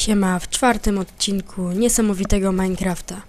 Siema, w czwartym odcinku niesamowitego Minecrafta.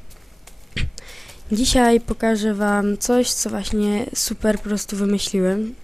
Dzisiaj pokażę wam coś, co właśnie super prostu wymyśliłem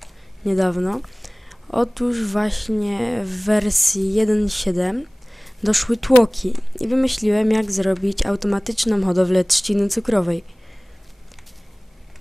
niedawno. Otóż właśnie w wersji 1.7 doszły tłoki i wymyśliłem jak zrobić automatyczną hodowlę trzciny cukrowej.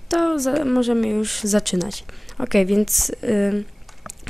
To możemy już zaczynać. Ok, więc y,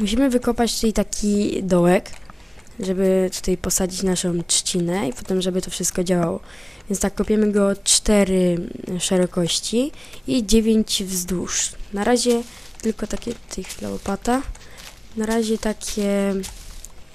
musimy wykopać tutaj taki dołek żeby tutaj posadzić naszą trzcinę i potem, żeby to wszystko działało. Więc tak, kopiemy go 4 szerokości i 9 wzdłuż. Na razie tylko takie, tutaj chwila łopata, na razie takie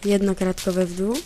jednokratkowe w dół,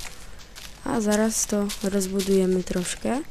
a zaraz to rozbudujemy troszkę.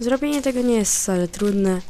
Zrobienie tego nie jest wcale trudne.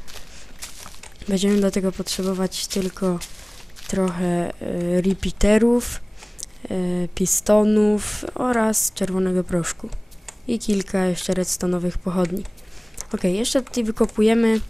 Będziemy do tego potrzebować tylko trochę y, repeaterów, pistonów oraz czerwonego proszku i kilka jeszcze redstonowych pochodni. Ok, jeszcze tutaj wykopujemy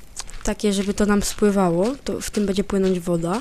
takie, żeby to nam spływało, to w tym będzie płynąć woda.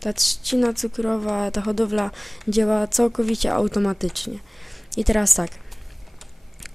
Ta trzcina cukrowa, ta hodowla działa całkowicie automatycznie. I teraz tak.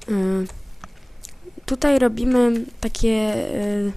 y, tutaj robimy takie y,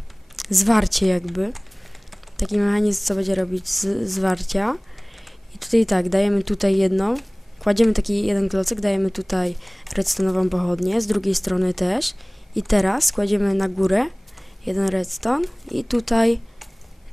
zwarcie jakby taki mechanizm, co będzie robić z, zwarcia. I tutaj tak, dajemy tutaj jedną, kładziemy taki jeden klocek, dajemy tutaj redstone'ową pochodnię, z drugiej strony też. I teraz kładziemy na górę jeden redstone i tutaj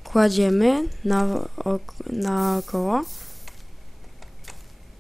kładziemy na, ok, naokoło.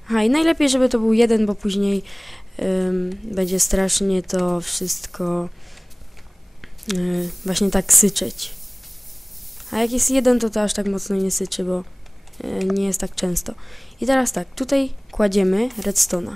Aha, i najlepiej, żeby to był jeden, bo później ym, będzie strasznie to wszystko yy, właśnie tak syczeć. A jak jest jeden, to to aż tak mocno nie syczy, bo e, nie jest tak często. I teraz tak, tutaj kładziemy redstone'a.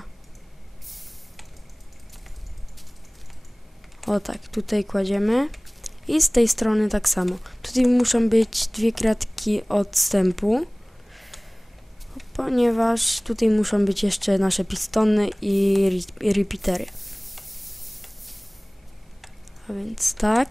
O tak, tutaj kładziemy. I z tej strony tak samo. Tutaj muszą być dwie kratki odstępu, ponieważ tutaj muszą być jeszcze nasze pistony i, i repeatery. A więc tak.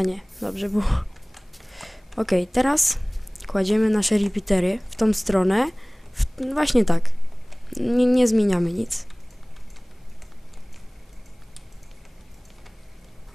A nie, dobrze było. Ok, teraz kładziemy nasze repeatery w tą stronę. W, no właśnie tak. Nie, nie zmieniamy nic.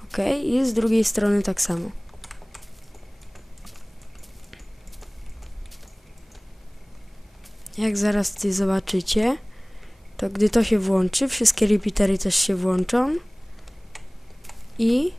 Ok, i z drugiej strony tak samo. Jak zaraz tutaj zobaczycie, to gdy to się włączy, wszystkie repeatery też się włączą i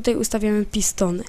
tutaj ustawiamy pistony.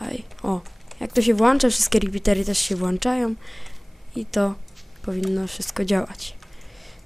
Aj, o, jak to się włącza, wszystkie repeatery też się włączają i to powinno wszystko działać.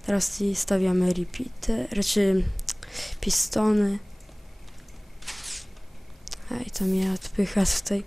Teraz stawiamy repeater, czy pistony. Aj, to mnie odpycha tutaj.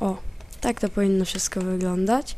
O, tak to powinno wszystko wyglądać.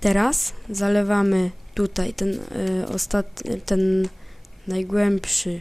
Teraz zalewamy tutaj ten y, ostatni, ten najgłębszy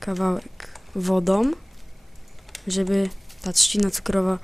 kawałek wodą, żeby ta trzcina cukrowa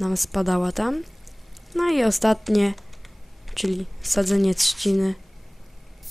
nam spadała tam. No i ostatnie, czyli sadzenie trzciny.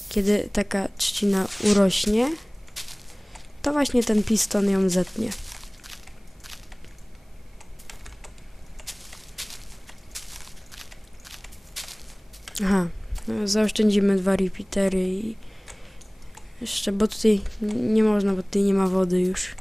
Kiedy taka trzcina urośnie, to właśnie ten piston ją zetnie. Aha, no, zaoszczędzimy dwa repeatery i jeszcze, bo tutaj nie można, bo tutaj nie ma wody już.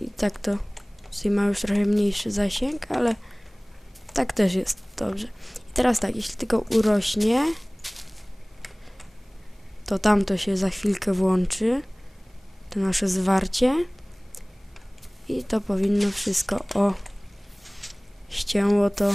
I tak to tutaj ma już trochę mniejszy zasięg, ale tak też jest dobrze. I teraz tak, jeśli tylko urośnie, to tamto się za chwilkę włączy, to nasze zwarcie i to powinno wszystko, o, ścięło to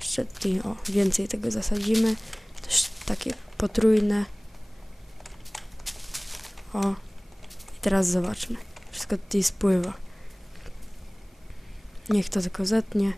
jeszcze tutaj, o, więcej tego zasadzimy. Takie potrójne. O. I teraz zobaczmy. Wszystko tutaj spływa. Niech to tylko zetnie.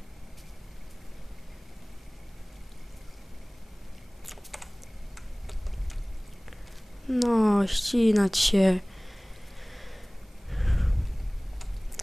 No, ścinać się.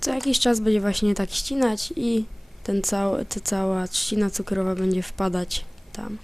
Co jakiś czas będzie właśnie tak ścinać i ten cały, ta cała trzcina cukrowa będzie wpadać tam.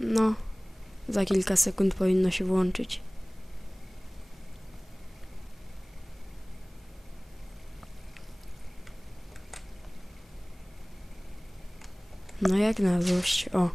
No, za kilka sekund powinno się włączyć. No jak na złość, o.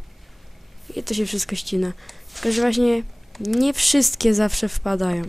I to się wszystko ścina. Tylko, że właśnie nie wszystkie zawsze wpadają.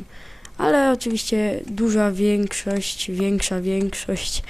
Ale oczywiście duża większość, większa większość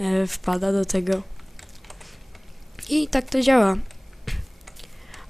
e, wpada do tego. I tak to działa.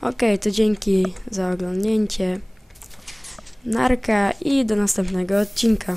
Okej, to dzięki za oglądnięcie. Narka i do następnego odcinka.